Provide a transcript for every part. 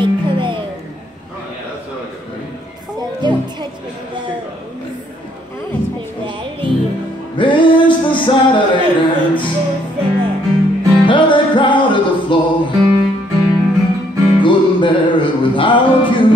like Kaboom. Oh, so don't touch my nose. I want to touch Daddy. Miss the Saturday dance. How they crowded the floor. Couldn't bear it without you.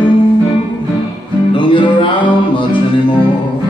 Don't get around much anymore.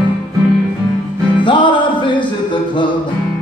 Thought I'd visit the club.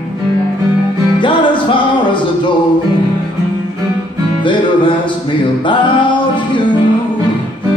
Have asked me about you.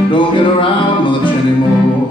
Don't get around much anymore.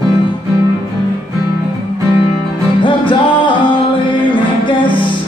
And darling, I guess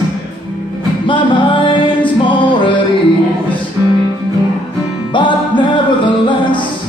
my mind's more at ease. But nevertheless,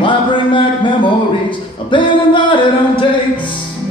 why bring back memories? I've been invited on dates.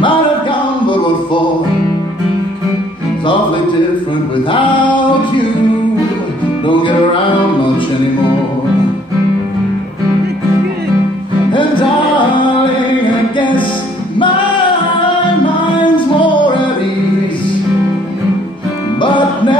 Might have gone, but what for? It's awfully different without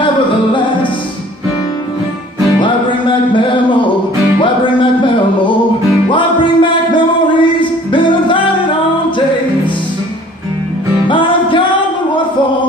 nevertheless, why bring back memo? Why bring back memo? Why bring back memories? Been invited on. My God, but what for?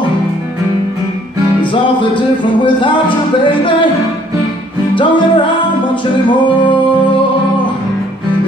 It's awfully different without you, baby. Don't get around much anymore.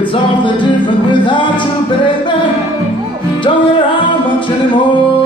It's awfully different without you, baby. Don't get around much anymore.